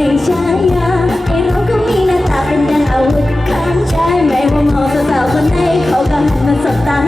พียงฉายาไอ้เราก็มีหน้าตาเป็นดังอาวุธข้างใจไม่ว่ามองสาวๆคนไหนเขาก็หันมาสบตา